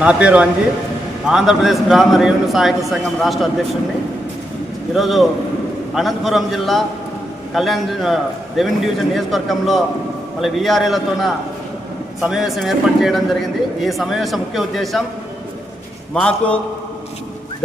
నా పేరు అంజీ. ఆంధ్రప్రదేశ్ గ్రామ రెవెన్యూ సహాయక సంఘం రాష్ట్ర అధ్యక్షుడిని. ఈరోజు అనంతపురం జిల్లా కళ్యాణ్ రెవెన్యూ డివిజన్ నియోజకవర్గంలో మళ్ళీ వీఆర్ఏలతోన సమావేశం ఏర్పాటు చేయడం జరిగింది. ఈ సమావేశం ముఖ్య ఉద్దేశం మాకు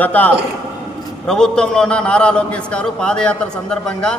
గత ప్రభుత్వంలోన నారా లోకేష్ గారు పాదయాత్ర సందర్భంగా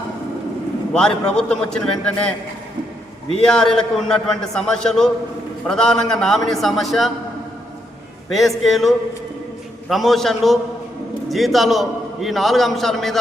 వారి ప్రభుత్వం వచ్చిన వెంటనే విఆర్ఏలకు ఉన్నటువంటి సమస్యలు ప్రధానంగా నామినీ సమస్య పే స్కేలు ప్రమోషన్లు జీతాలు ఈ నాలుగు అంశాల మీద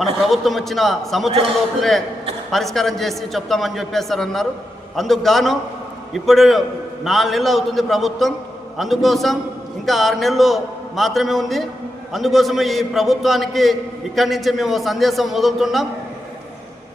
మన ప్రభుత్వం వచ్చిన సంవత్సరం లోపలే పరిష్కారం చేసి చెప్తామని చెప్పేస్తారన్నారు అందుకు గాను ఇప్పుడు నాలుగు నెలలు అవుతుంది ప్రభుత్వం. అందుకోసం ఇంకా ఆరు నెలలు మాత్రమే ఉంది. అందుకోసం ఈ ప్రభుత్వానికి ఇక్కడి నుంచి మేము సందేశం వదులుతున్నాం.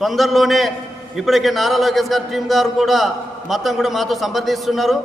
తొందరలోనే ఇప్పటికే నారా లోకేష్ గారు టీం గారు కూడా మొత్తం కూడా మాతో సంప్రదిస్తున్నారు.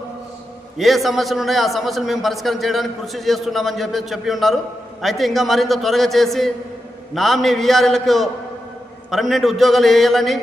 ఏ సమస్యలు ఉన్నాయో ఆ సమస్యలు మేము పరిష్కారం చేయడానికి కృషి చేస్తున్నామని చెప్పి చెప్పి ఉన్నారు. అయితే ఇంకా మరింత త్వరగా చేసి నామినీ విఆర్ఏలకు పర్మనెంట్ ఉద్యోగాలు వేయాలని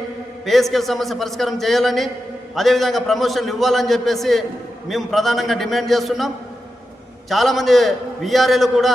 పే స్కేల్ సమస్య పరిష్కారం చేయాలని అదేవిధంగా ప్రమోషన్లు ఇవ్వాలని చెప్పేసి మేము ప్రధానంగా డిమాండ్ చేస్తున్నాం. చాలామంది విఆర్ఏలు కూడా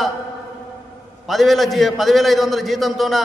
పదివేల జీ పదివేల ఐదు వందల జీతంతోన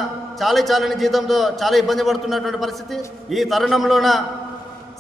చాలా చాలని జీతంతో చాలా ఇబ్బంది పడుతున్నటువంటి పరిస్థితి. ఈ తరుణంలోన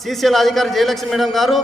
సీసీఎల్ అధికారి జయలక్ష్మి మేడం గారు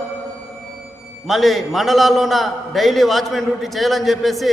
మళ్ళీ మండలాల్లోన డైలీ వాచ్మెన్ డ్యూటీ చేయాలని చెప్పేసి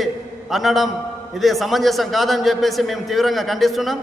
అనడం ఇది సమంజసం కాదని చెప్పేసి మేము తీవ్రంగా ఖండిస్తున్నాం.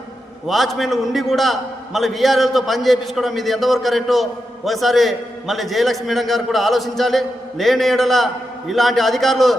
వాచ్మెన్లు ఉండి కూడా మళ్ళీ వీఆర్ఎల్తో పని చేయించుకోవడం ఇది ఎంతవరకు కరెక్టో ఒకసారి మళ్ళీ జయలక్ష్మి మేడం గారు కూడా ఆలోచించాలి. లేని ఏడల ఇలాంటి అధికారులు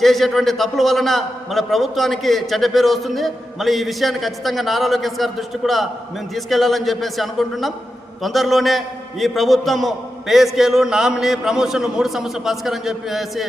చేసేటువంటి తప్పుల వలన మన ప్రభుత్వానికి చెడ్డ పేరు వస్తుంది. మళ్ళీ ఈ విషయాన్ని ఖచ్చితంగా నారా లోకేష్ గారి దృష్టి కూడా మేము తీసుకెళ్ళాలని చెప్పేసి అనుకుంటున్నాం. తొందరలోనే ఈ ప్రభుత్వము పే స్కేలు నామినీ ప్రమోషన్లు మూడు సమస్యలు పరిష్కారం చెప్పేసి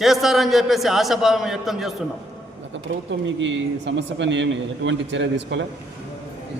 చేస్తారని చెప్పేసి ఆశాభావం వ్యక్తం చేస్తున్నాం. గత ప్రభుత్వం మీకు ఈ సమస్య పైన ఏమి ఎటువంటి చర్య తీసుకోలే?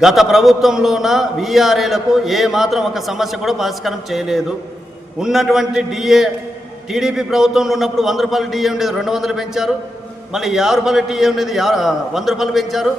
గత ప్రభుత్వంలోన విఆర్ఏలకు ఏ మాత్రం ఒక సమస్య కూడా పరిష్కారం చేయలేదు. ఉన్నటువంటి డిఏ టీడీపీ ప్రభుత్వంలో ఉన్నప్పుడు వంద రూపాయల డిఏ ఉండేది రెండు వందలు పెంచారు. మళ్ళీ యాభై రూపాయల టీఏ ఉండేది యా వంద రూపాయలు పెంచారు.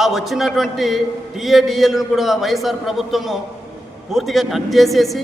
ఆ వచ్చినటువంటి టీఏ డిఏలను కూడా వైఎస్ఆర్ ప్రభుత్వము పూర్తిగా కట్ చేసేసి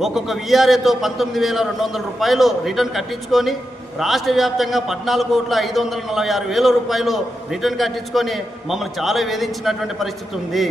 ఒక్కొక్క విఆర్ఏతో పంతొమ్మిది వేల రెండు వందల రూపాయలు రిటర్న్ కట్టించుకొని రాష్ట్ర వ్యాప్తంగా పద్నాలుగు కోట్ల ఐదు వందల నలభై ఆరు వేల రూపాయలు రిటర్న్ కట్టించుకొని మమ్మల్ని చాలా వేధించినటువంటి పరిస్థితి ఉంది.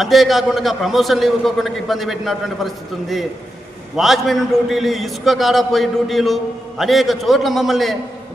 అంతేకాకుండా ప్రమోషన్లు ఇవ్వకుండా ఇబ్బంది పెట్టినటువంటి పరిస్థితి ఉంది. వాచ్మెన్ డ్యూటీలు ఇసుక కాడపోయి డ్యూటీలు అనేక చోట్ల మమ్మల్ని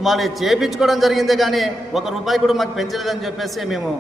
మళ్ళీ చేపించుకోవడం జరిగింది కానీ ఒక రూపాయి కూడా మాకు పెంచలేదని చెప్పేసి మేము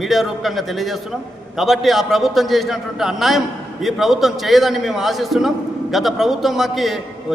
మీడియా రూపకంగా తెలియజేస్తున్నాం. కాబట్టి ఆ ప్రభుత్వం చేసినటువంటి అన్యాయం ఈ ప్రభుత్వం చేయదని మేము ఆశిస్తున్నాం. గత ప్రభుత్వం మాకి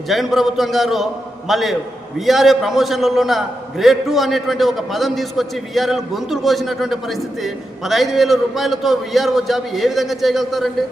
జగన్ ప్రభుత్వం గారు మళ్ళీ విఆర్ఏ ప్రమోషన్లలోన గ్రేడ్ టూ అనేటువంటి ఒక పదం తీసుకొచ్చి విఆర్ఏలు గొంతులు కోసినటువంటి పరిస్థితి పదహైదు వేల రూపాయలతో విఆర్ఓ జాబ్ ఏ విధంగా చేయగలుగుతారండి?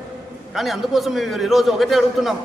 కానీ అందుకోసం మేము ఈరోజు ఒకటే అడుగుతున్నాం.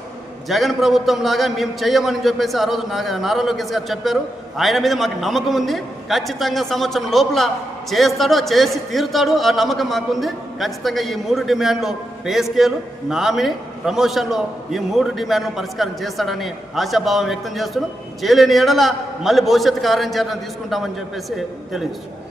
జగన్ ప్రభుత్వం లాగా మేము చేయమని చెప్పేసి ఆ రోజు నా- నారా లోకేష్ గారు చెప్పారు. ఆయన మీద మాకు నమ్మకం ఉంది. ఖచ్చితంగా సంవత్సరం లోపల చేస్తాడు చేసి తీరుతాడు ఆ నమ్మకం మాకుంది. ఖచ్చితంగా ఈ మూడు డిమాండ్లు పే స్కేలు నామినీ ప్రమోషన్లో ఈ మూడు డిమాండ్లు పరిష్కారం చేస్తాడని ఆశాభావం వ్యక్తం చేస్తున్నాం. చేయలేని ఎడల మళ్ళీ భవిష్యత్తు కార్యాచరణ తీసుకుంటామని చెప్పేసి తెలియజేస్తున్నాం.